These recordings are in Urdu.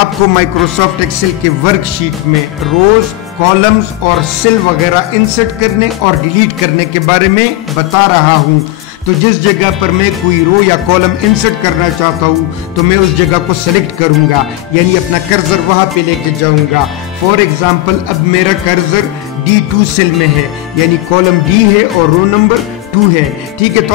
آپ کو مائکروسافٹ ایکسل کے ورک شیٹ میں روز کالمز اور سل وغیرہ انسرٹ کرنے اور ڈیلیٹ کرنے کے بارے میں بتا رہا ہوں۔ تو جس جگہ پر میں کوئی رو یا کالم انسرٹ کرنا چاہتا ہوں، تو میں اس جگہ کو سلیکٹ کروں گا۔ یعنی اپنا کرزر وہاں پہ لے کے جاؤں گا۔ فور ایگزامپل اب میرا کرزر ڈی ٹو سیل میں ہے یعنی کالم ڈی ہے اور رو نمبر ٹو ہے ٹھیک ہے، تو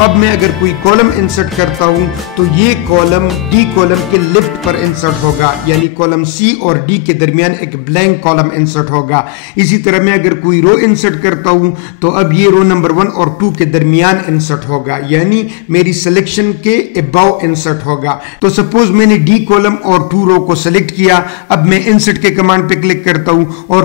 اب میں اگر کوئی کولم انسرٹ کرتا ہوں، تو یہ کولم ڈی کولم کے لفٹ پر انسرٹ ہوگا۔ یعنی کولم سی اور ڈی کے درمیان ایک بلینک کولم انسرٹ ہوگا۔ اسی طرح میں اگر کوئی رو انسرٹ کرتا ہوں، تو اب یہ رو نمبر ون اور ٹو کے درمیان انسرٹ ہوگا۔ یعنی میری سلیکشن کے اباؤ انسرٹ ہوگا۔ تو سپوز میں نے ڈی کولم اور ٹو رو کو سلیکٹ کیا۔ اب میں انسرٹ کے کمانڈ پہ کلک کرتا ہوں اور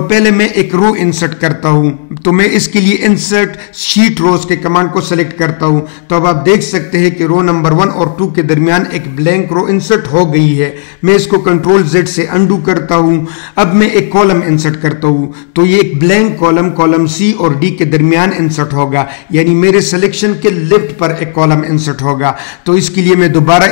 پہلے میں ایک رو انسرٹ کرتا ہوں۔ تو میں اس کے لیے انسرٹ شیٹ روز کے کمانڈ کو سلیکٹ کرتا ہوں تو اب آپ دیکھ سکتے ہیں کہ رو نمبر ون اور ٹو کے درمیان ایک بلینک رو انسرٹ ہو گئی ہے میں اس کو کنٹرول زیڈ سے انڈو کرتا ہوں اب میں ایک کولم انسرٹ کرتا ہوں تو یہ ایک بلینک کولم کولم سی اور ڈی کے درمیان انسرٹ ہوگا یعنی میرے سلیکشن کے لیفٹ پر ایک کولم انسرٹ ہوگا تو اس کے لیے میں دوبارہ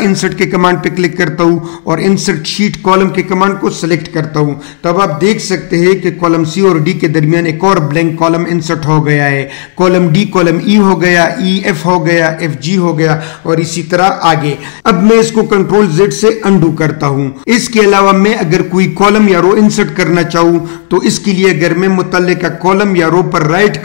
انسرٹ کے کمانڈ پہ کلک کرتا ہوں اور انسرٹ شیٹ کولم کے کمانڈ کو سلیکٹ کرتا ہوں تو اب آپ دیکھ سکتے ہیں کہ کولم سی اور ڈی کے درمیان ایک اور بلینک کولم انسرٹ ہو گیا ہے کولم ڈی کولم ای ہو گیا ای ایف e, ہو گیا ایف جی ہو گیا اور اسی طرح آگے۔ اب میں اس کو کنٹرول زیڈ سے انڈو کرتا ہوں۔ اس کے علاوہ میں اگر کوئی کولم یا رو انسرٹ کرنا چاہوں، تو اس کے لیے اگر میں متعلقہ کولم یا رو پر رائٹ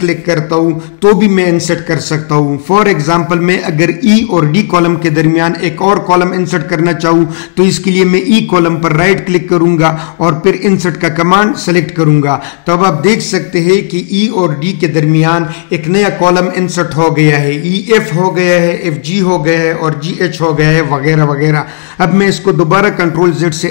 کلک کرتا ہوں، تو بھی میں انسرٹ کر سکتا ہوں۔ فور ایگزامپل میں اگر ای اور ڈی کولم کے درمیان ایک اور کولم انسرٹ کرنا چاہوں، تو اس کے لیے میں e ای کولم پر رائٹ کلک کروں گا اور پھر انسرٹ کا کمانڈ سلیکٹ کروں گا۔ تو اب آپ دیکھ سکتے ہیں کہ ای اور ڈی کے درمیان ایک نیا کولم انسرٹ ہو گیا۔ ہے، ای ایف ہو گیا ہے، ایف جی ہو گیا ہے اور جی ایچ ہو گیا ہے، وغیرہ وغیرہ۔ اب میں اس کو دوبارہ کنٹرول زیڈ سے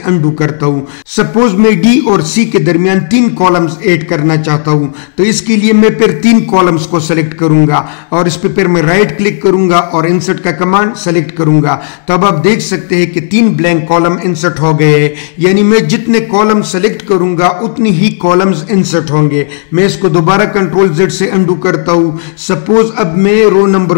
انڈو کرتا ہوں۔ سپوز میں ڈی اور سی کے درمیان تین کالمز ایڈ کرنا چاہتا ہوں، تو اس کے لیے میں پھر تین کالمز کو سلیکٹ کروں گا۔ اور اس پہ پھر میں رائٹ کلک کروں گا اور انسرٹ کا کمانڈ سلیکٹ کروں گا۔ تو اب آپ دیکھ سکتے ہیں کہ تین بلینک کالم انسرٹ ہو گئے ہیں۔ یعنی میں جتنے کالم سلیکٹ کروں گا، اتنی ہی کالمز انسرٹ ہوں گے۔ میں اس کو دوبارہ کنٹرول زیڈ سے انڈو کرتا ہوں۔ سپوز اب میں میں رو نمبر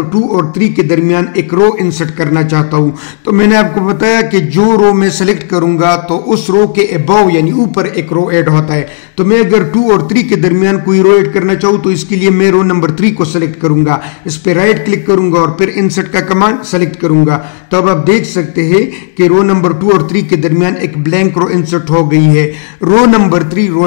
ٹو اور تھری کے درمیان ایک رو انسرٹ کرنا چاہتا ہوں۔ تو میں نے آپ کو بتایا کہ جو رو میں سلیکٹ کروں گا تو اس رو کے اباؤ یعنی اوپر ایک رو ایڈ ہوتا ہے۔ تو میں اگر ٹو اور تھری کے درمیان کوئی رو ایڈ کرنا چاہوں تو اس کے لیے میں رو نمبر تھری کو سلیکٹ کروں گا۔ اس پہ رائٹ کلک کروں گا اور پھر انسرٹ کا کمانڈ سلیکٹ کروں گا۔ تو اب آپ دیکھ سکتے ہیں کہ رو نمبر ٹو اور تھری کے درمیان ایک بلینک رو انسرٹ ہو گئی ہے۔ Row number three row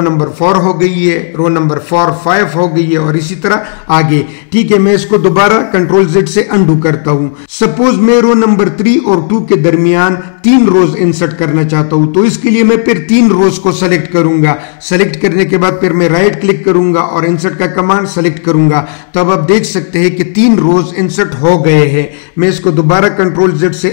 number four ہو گئی ہے۔ رو نمبر فور فائیو ہو گئی ہے اور اسی طرح آگے۔ ٹھیک ہے، میں اس کو دوبارہ کنٹرول زیڈ سے انڈو کرتا ہوں۔ سپوز میں رو نمبر تھری اور ٹو کے درمیان تین روز انسرٹ کرنا چاہتا ہوں، تو اس کے لیے میں پھر تین روز کو سلیکٹ کروں گا۔ سلیکٹ کرنے کے بعد پھر میں رائٹ کلک کروں گا اور انسرٹ کا کمانڈ سلیکٹ کروں گا۔ تو اب آپ دیکھ سکتے ہیں کہ تین روز انسرٹ ہو گئے ہیں۔ میں اس کو دوبارہ کنٹرول زیڈ سے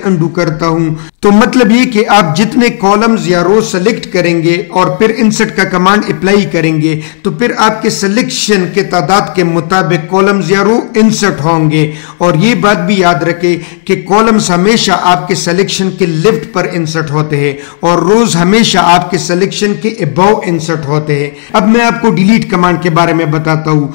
انڈو کرتا ہوں۔ تو مطلب یہ کہ آپ جتنے کالمز یا روز سلیکٹ کریں گے اور پھر انسرٹ کا کمانڈ اپلائی کریں گے، تو پھر آپ کے سلیکشن کے تعداد کے مطابق کالمز یا رو انسرٹ ہوں گے۔ اور یہ بات بھی یاد رکھے کہ کالمز ہمیشہ آپ کے سلیکشن کے لیفٹ پر انسرٹ ہوتے ہیں اور روز ہمیشہ آپ کے سلیکشن کے اباؤ انسرٹ ہوتے ہیں۔ اب میں آپ کو ڈیلیٹ کمانڈ کے بارے میں بتاتا ہوں۔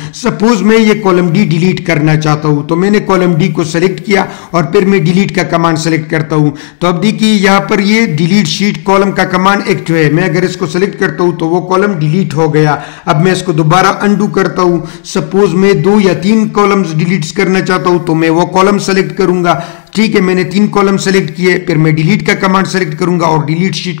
سپوز میں یہ کالم ڈی ڈیلیٹ کرنا چاہتا ہوں، تو میں نے کالم ڈی کو سلیکٹ کیا اور پھر میں ڈیلیٹ کا کمانڈ سلیکٹ کرتا ہوں۔ تو اب دیکھیے یہاں پر یہ ڈیلیٹ شیٹ کالم کا کمانڈ ایکٹو ہے، میں اگر اس کو سلیکٹ کرتا ہوں تو وہ کالم ڈیلیٹ ہو گیا۔ اب میں اس کو دوبارہ انڈو کرتا ہوں۔ سپوز میں دو یا تین کالمز ڈیلیٹ کرنا چاہتا ہوں تو میں وہ کالم سلیکٹ کروں گا۔ ٹھیک ہے، میں نے تین کالم سلیکٹ کیے، پھر میں ڈیلیٹ کا کمانڈ سلیکٹ کروں گا اور ڈیلیٹ شیٹ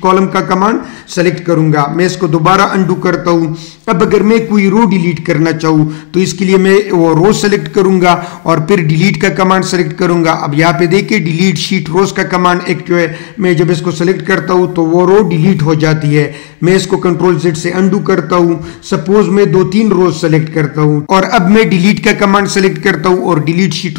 کالم کا کمانڈ سلیکٹ کروں گا میں اس کو دوبارہ انڈو کرتا ہوں۔ اب اگر میں کوئی رو ڈیلیٹ کرنا چاہوں، تو اس کے لیے میں وہ رو سلیکٹ کروں گا اور پھر ڈیلیٹ کا کمانڈ سلیکٹ کروں گا اب یہاں پہ دیکھیں ڈیلیٹ شیٹ روز کا کمانڈ ایک جو ہے، میں جب اس کو سلیکٹ کرتا ہوں، تو وہ رو ڈیلیٹ ہو جاتی ہے۔ میں اس کو کنٹرول زیڈ سے انڈو کرتا ہوں۔ سپوز میں دو تین روز سلیکٹ کرتا ہوں اور اب میں ڈیلیٹ کا کمانڈ سلیکٹ کرتا ہوں اور ڈیلیٹ شیٹ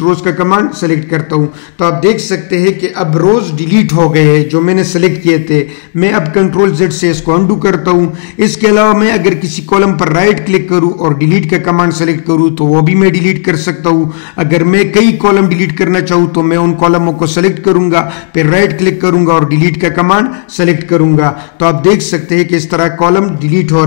روز کا کمانڈ سلیکٹ کرتا ہوں۔ تو آپ دیکھ سکتے ہیں کہ اب روز ڈیلیٹ ہو گئے ہیں جو میں نے سلیکٹ کیے تھے۔ میں اب کنٹرول زیڈ سے اس کو انڈو کرتا ہوں۔ اس کے علاوہ میں اگر کسی کالم پر رائٹ کلک کروں اور ڈیلیٹ کا کمانڈ سلیکٹ کروں تو وہ بھی میں ڈیلیٹ کر سکتا ہوں۔ اگر میں کئی کالم ڈیلیٹ کرنا چاہوں تو میں ان کالموں کو سلیکٹ کروں گا، پھر رائٹ کلک کروں گا اور ڈیلیٹ کا کمانڈ سلیکٹ کروں گا۔ تو آپ دیکھ سکتے ہیں کہ اس طرح کالم ڈیلیٹ ہو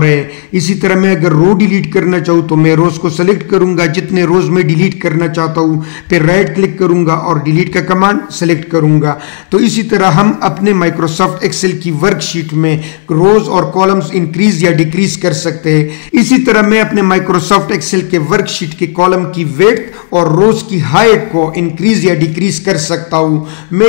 رہے ہیں۔ اسی طرح میں اگر رو ڈیلیٹ کرنا چاہوں تو میں روز کو سلیکٹ کروں گا۔ جتنے روز میں ڈیلیٹ کرنا چاہتا ہوں، پھر رائٹ کلک کروں گا اور ڈیلیٹ کا کمانڈ سلیکٹ کروں گا۔ تو اسی طرح ہم اپنے مائکروسافٹ ایکسل کی ورک شیٹ میں روز اور کالمز انکریز یا ڈیکریز کر سکتے ہیں۔ اسی طرح میں اپنے مائکروسافٹ ایکسل کے ورک شیٹ کے کالم کی ویٹ اور روز کی ہائٹ کو انکریز یا ڈیکریز کر سکتا ہوں۔ میں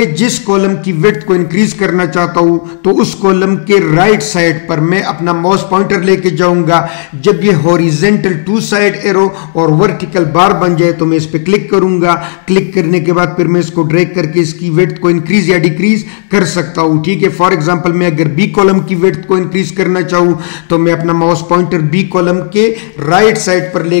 جس کالم کی ویٹ کو انکریز کرنا چاہتا ہوں، تو اس کالم کے رائٹ سائڈ پر میں اپنا ماؤس پوائنٹر لے کے جاؤں گا۔ جب یہ ہوریزنٹل ٹو سائڈ ایرو اور ورٹیکل بار بن جائے تو میں اس پہ کلک کروں گا۔ کلک کرنے کے بعد پھر میں اس کو ڈریک کر کے اس کی ویٹ کو انکریز یا ڈیکریز کر سکتا ہوں ٹھیک ہے فار ایگزامپل میں اگر بی کالم کی ویٹ کو انکریز کرنا چاہوں تو میں اپنا ماؤس پوائنٹر بی کالم کے رائٹ سائڈ پر لے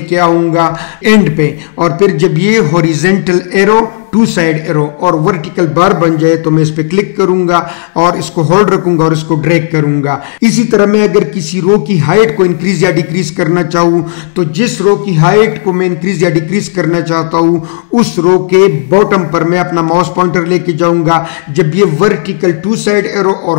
کے آؤں گا اینڈ پہ اور پھر جب یہ horizontal arrow two side arrow اور ورٹیکل بار بن جائے تو میں اس پہ کلک کروں گا اور اس کو ہولڈ رکھوں گا اور اس کو ڈریک کروں گا۔ اسی طرح میں اگر کسی رو کی ہائٹ کو انکریز یا ڈیکریز کرنا چاہوں تو جس رو کی ہائٹ کو میں انکریز یا ڈیکریز کرنا چاہتا ہوں، اس رو کے باٹم پر میں اپنا ماؤس پوائنٹر لے کے جاؤں گا۔ جب یہ ورٹیکل ٹو سائڈ ایرو اور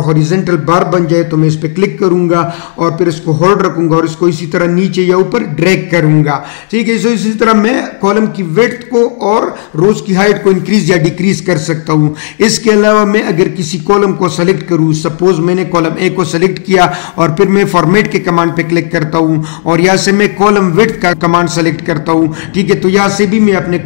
ہوریزنٹل بار بن جائے تو میں اس پہ کلک کروں گا اور پھر اس کو ہولڈ رکھوں گا اور اس کو اسی طرح نیچے یا اوپر ڈریک کروں گا۔ ٹھیک ہے اسی طرح میں کالم کی ویٹ کو اور روز کی ہائٹ کو انکریز یا ڈیکریز کر سکتا ہوں۔ اس کے علاوہ میں اگر کسی کالم کو سلیکٹ کروں سپوز میں نے کالم اے کو سلیکٹ کیا اور پھر میں فارمیٹ کے کمانڈ پہ کلک کرتا ہوں اور یہاں سے میں کالم ویٹ کا کمانڈ سلیکٹ کرتا ہوں، ٹھیک ہے؟ تو یہاں سے بھی میں اپنے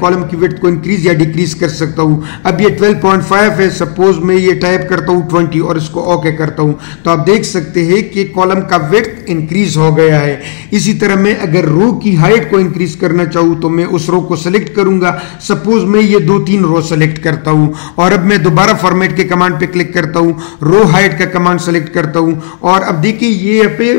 کالم کی ویٹ کو انکریز یا ڈیکریز کر سکتا ہوں۔ اب یہ 12.5 ہے سپوز میں یہ ٹائپ کرتا ہوں 20 اور اس کو اوکے کرتا ہوں۔ تو آپ دیکھ سکتے ہیں کہ کالم کا ویٹ انکریز ہو گیا ہے۔ اسی طرح میں اگر رو کی ہائٹ کو انکریز کرنا چاہوں تو میں اس رو کو سلیکٹ کروں گا۔ سپوز میں یہ دو تین رو سلیکٹ کرتا ہوں اور اب میں دوبارہ فارمیٹ کے کمانڈ پہ کلک کرتا ہوں رو ہائٹ کا کمانڈ سلیکٹ کرتا ہوں اور اب دیکھیں یہ پہ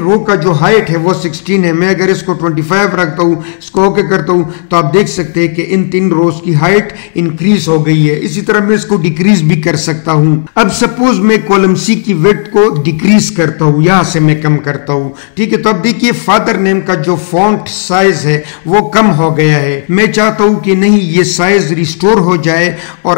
رو کا جو ہائٹ ہے وہ 16 ہے۔ میں اگر اس کو 25 رکھتا ہوں اس کو اوکے کرتا ہوں، تو آپ دیکھ سکتے ہیں کہ ان تین روز کی ہائٹ انکریز ہو گئی ہے۔ اسی طرح میں اس کو ڈیکریز بھی کر سکتا ہوں۔ اب سپوز میں کولم سی کی ویٹ کو ڈیکریز کرتا ہوں، یہاں سے میں کم کرتا ہوں۔ ٹھیک ہے، تو اب دیکھیے فادر نیم کا جو فونٹ سائز ہے وہ کم ہو گیا ہے۔ میں چاہتا ہوں کہ نہیں، یہ سائز ریسٹور ہو ہو جائے اور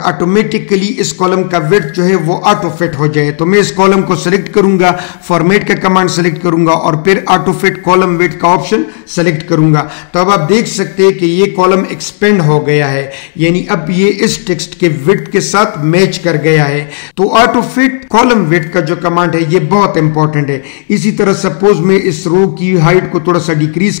آٹومیٹکلی اس کالم کا ویٹ جو ہے وہ آٹو فٹ ہو جائے۔ تو میں اس کالم کو سلیکٹ کروں گا فارمیٹ کا کمانڈ سلیکٹ کروں گا اور پھر آٹو فٹ کالم ویٹ کا آپشن سلیکٹ کروں گا تو اب آپ دیکھ سکتے ہیں کہ یہ کالم ایکسپینڈ ہو گیا ہے۔ یعنی اب یہ اس ٹیکسٹ کے ویٹ کے ساتھ میچ کر گیا ہے۔ تو آٹو فٹ کالم ویٹ کا جو کمانڈ ہے، یہ بہت امپورٹنٹ ہے۔ اسی طرح سپوز میں اس رو کی ہائٹ کو تھوڑا سا ڈیکریز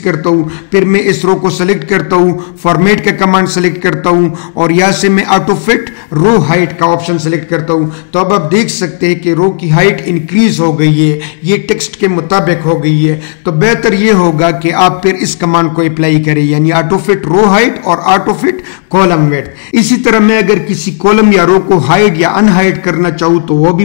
کرتا ہوں، پھر میں اس رو کو سلیکٹ کرتا ہوں فارمیٹ کا کمانڈ سلیکٹ کرتا ہوں اور یہاں سے میں آٹو فٹ رو ہائٹ کا آپشن سلیکٹ کرتا ہوں. تو اب آپ دیکھ سکتے ہیں کہ رو کی ہائٹ انکریز ہو گئی ہے. یہ ٹیکسٹ کے مطابق ہو گئی ہے. تو بہتر یہ ہوگا کہ آپ پھر اس کمانڈ کو اپلائی کریں. یعنی آٹو فٹ رو ہائٹ اور آٹو فٹ کولم ویٹ اسی طرح میں اگر کسی کولم یا رو کو ہائٹ یا ان ہائٹ کرنا چاہوں تو وہ بھی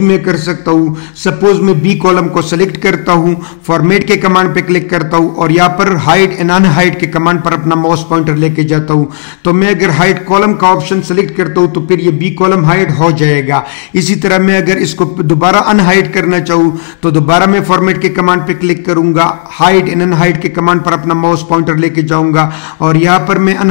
میں کر سکتا ہوں. سپوز میں بی کولم کو سلیکٹ کرتا ہوں. فارمیٹ کے کمانڈ پہ کلک کرتا ہوں اور یہاں پر ہائٹ اینڈ ان ہائٹ کے کمانڈ پر اپنا ماؤس پوائنٹر لے کے جاتا ہوں. تو میں اگر ہائٹ کولم کا آپشن سلیکٹ کرتا ہوں تو پھر یہ بی کولم ہائٹ ہو جائے گا۔ اسی طرح میں اگر اس کو دوبارہ ان ہائٹ کرنا چاہوں تو دوبارہ میں فارمیٹ کے کمانڈ پہ کلک کروں گا۔ ہائٹ ان ہائٹ کے کمانڈ پر اپنا ماؤس پوائنٹر لے کے جاؤں گا اور یہاں پر میں ان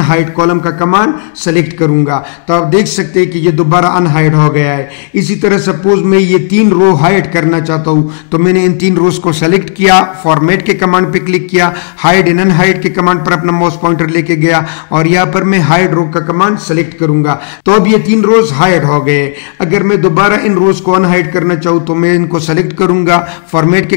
ہائٹ کولم کا کمانڈ سلیکٹ کروں گا۔ تو آپ دیکھ سکتے ہیں کہ یہ دوبارہ ان ہائٹ ہو گیا ہے۔ اسی طرح سپوز میں یہ تین رو ہائٹ کرنا چاہتا ہوں تو میں نے ان تین روز کو سلیکٹ کیا فارمیٹ کے کمانڈ پہ کلک کیا ہائٹ ان ہائٹ کے کمانڈ پر اپنا ماؤس پوائنٹر لے کے گیا اور یہاں پر میں ہائٹ رو کا کمانڈ سلیکٹ کروں گا۔ گا۔ تو اب یہ تین روز ہائٹ ہو گئے۔ اگر میں دوبارہ ان روز کو ان ہائٹ کرنا چاہوں تو میں ان کو سلیکٹ کروں گا فارمیٹ کے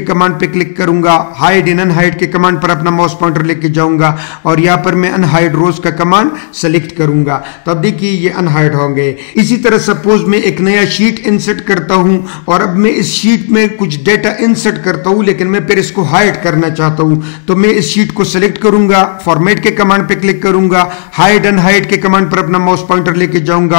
کمانڈ پہ کلک کروں گا ہائٹ ان ان ہائٹ کے کمانڈ پر اپنا ماؤس پوائنٹر لے کے جاؤں گا اور یہاں پر میں ان ہائٹ روز کا کمانڈ سلیکٹ کروں گا۔ تو اب دیکھیے یہ ان ہائٹ ہوں گے۔ اسی طرح سپوز میں ایک نیا شیٹ انسرٹ کرتا ہوں اور اب میں اس شیٹ میں کچھ ڈیٹا انسرٹ کرتا ہوں، لیکن میں پھر اس کو ہائٹ کرنا چاہتا ہوں۔ تو میں اس شیٹ کو سلیکٹ کروں گا فارمیٹ کے کمانڈ پہ کلک کروں گا ہائٹ ان ہائٹ کے کمانڈ پر اپنا ماؤس پوائنٹر لے کے جاؤں گا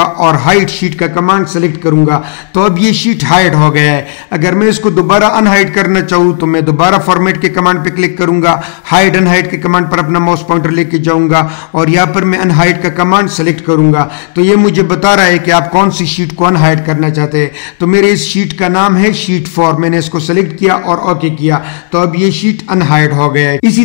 اور ہائٹ شیٹ کا کمانڈ سلیکٹ کروں گا، تو اب یہ شیٹ ہائٹ ہو گیا ہے۔ اگر میں اس کو دوبارہ ان ہائٹ کرنا چاہوں، تو میں دوبارہ فارمیٹ کے کمانڈ پہ کلک کروں گا۔ ہائٹ ان ہائٹ کے کمانڈ پر اپنا ماؤس پوائنٹر لے کے جاؤں گا اور یہاں پر میں ان ہائٹ کا کمانڈ سلیکٹ کروں گا۔ تو یہ مجھے بتا رہا ہے کہ آپ کون سی شیٹ کو ان ہائٹ کرنا چاہتے ہیں۔ تو میرے اس شیٹ کا نام ہے شیٹ فور میں نے اس کو سلیکٹ کیا اور اوکے کیا۔ تو اب یہ شیٹ ان ہائٹ ہو گیا ہے۔ اسی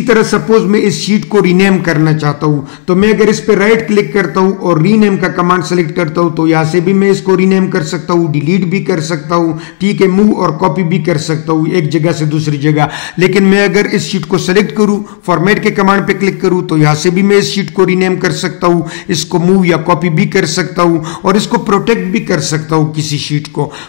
طرح سپوز میں اس شیٹ کو رینیم کرنا چاہتا ہوں۔ تو میں اگر اس پہ رائٹ کلک کرتا ہوں اور رینیم کا کمانڈ کمانڈ سلیکٹ کرتا ہوں تو یہاں سے بھی میں اس کو رینیم کر سکتا ہوں ڈیلیٹ بھی کر سکتا ہوں۔ ٹھیک ہے موو اور کاپی بھی کر سکتا ہوں، ایک جگہ سے دوسری جگہ۔ لیکن میں اگر اس شیٹ کو سلیکٹ کروں فارمیٹ کے کمانڈ پہ کلک کروں، تو یہاں سے بھی میں اس شیٹ کو رینیم کر سکتا ہوں۔ اس کو موو یا کاپی بھی کر سکتا ہوں اور اس کو پروٹیکٹ بھی کر سکتا ہوں کسی شیٹ کو۔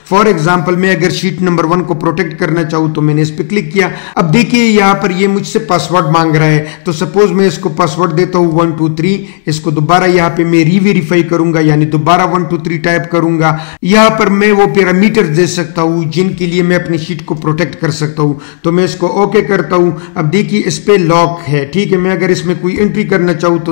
فار ایگزامپل میں اگر شیٹ نمبر ون کو پروٹیکٹ کرنا چاہوں تو میں نے اس پہ کلک کیا۔ اب دیکھیے، یہاں پر یہ مجھ سے پاسورڈ مانگ رہا ہے۔ تو سپوز میں اس کو پاسورڈ دیتا ہوں ون ٹو تھری اس کو دوبارہ یہاں پہ میں ری ویریفائی کروں۔ کروں گا یعنی دوبارہ ون ٹو تھری ٹائپ کروں گا یہاں پر میں وہ پیرامیٹر دے سکتا ہوں جن کے لیے میں اپنی شیٹ کو پروٹیکٹ کر سکتا ہوں۔ تو میں اس کو اوکے کرتا ہوں۔ اب دیکھیے اس پہ لاک ہے، ٹھیک ہے؟ میں اگر اس میں کوئی انٹری کرنا چاہوں تو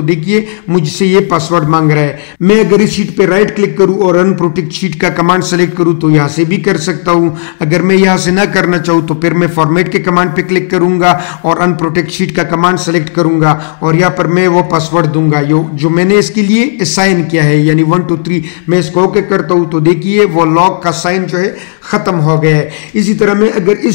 دیکھیے، مجھ سے یہ پاسورڈ مانگ رہا ہے۔ میں اگر اس شیٹ پہ رائٹ کلک کروں اور ان پروٹیکٹ شیٹ کا کمانڈ سلیکٹ کروں تو یہاں سے بھی کر سکتا ہوں۔ اگر میں یہاں سے نہ کرنا چاہوں تو پھر میں فارمیٹ کے کمانڈ پہ کلک کروں گا اور ان پروٹیکٹ شیٹ کا کمانڈ سلیکٹ کروں گا اور یہاں پر میں وہ پاسورڈ دوں گا، جو میں نے اس کے لیے اسائن کیا ہے۔ یعنی ون ٹو تھری میں اس کو اوکے کرتا ہوں تو دیکھیے وہ لاک کا سائن جو ہے ختم ہو گیا ہے۔ اسی طرح میں اگر اس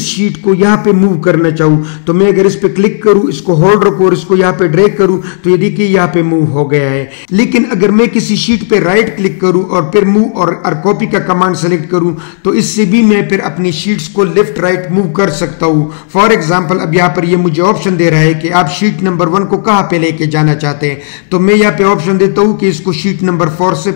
شیٹ کو یہاں پہ موو کرنا چاہوں تو میں اگر اس پہ کلک کروں، اس کو ہولڈ رکھوں اور اس کو یہاں پہ ڈریک کروں تو یہ دیکھیے یہاں پہ موو ہو گیا ہے۔ لیکن اگر میں کسی شیٹ پہ رائٹ کلک کروں اور پھر موو اور کاپی کا کمانڈ سلیکٹ کروں تو اس سے بھی میں پھر اپنی شیٹس کو لیفٹ رائٹ موو کر سکتا ہوں۔ فار ایگزامپل اب یہاں پر یہ مجھے آپشن دے رہا ہے کہ آپ شیٹ نمبر ون کو کہاں پہ لے کے جانا چاہتے ہیں؟ تو میں یہاں پہ آپشن دیتا ہوں کہ اس کو شیٹ نمبر فور سے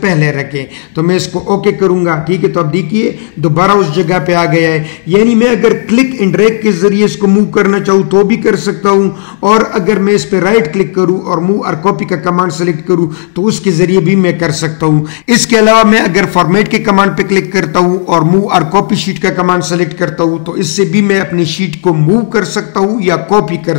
پہلے رکھیں۔ تو میں اس کو اوکے کروں گا، ٹھیک ہے؟ تو اب دیکھیے، دوبارہ اس جگہ پہ آ گیا ہے۔ یعنی میں اگر کلک اینڈ ڈریک کے ذریعے اس کو موو کرنا چاہوں تو بھی کر سکتا ہوں۔ اور اگر میں اس پہ رائٹ کلک کروں اور موو اور کاپی کا کمانڈ سلیکٹ کروں تو اس کے ذریعے بھی میں کر سکتا ہوں۔ اس کے علاوہ میں اگر فارمیٹ کے کمانڈ پہ کلک کرتا ہوں اور موو اور کاپی شیٹ کا کمانڈ سلیکٹ کرتا ہوں تو اس سے بھی میں اپنی شیٹ کو موو کر سکتا ہوں یا کاپی کر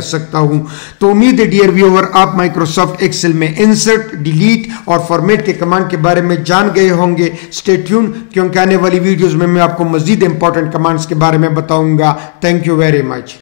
سکتا ہوں۔ تو امید ہے ڈیئر ویور آپ مائکروسافٹ ایکسل میں انسرٹ ڈیلیٹ اور فارمیٹ کے کمانڈ کے بارے میں جان گئے ہوں گے۔ سٹے ٹیون کیونکہ آنے والی ویڈیوز میں میں آپ کو مزید امپورٹنٹ کمانڈز کے بارے میں بتاؤں گا۔ Thank you very much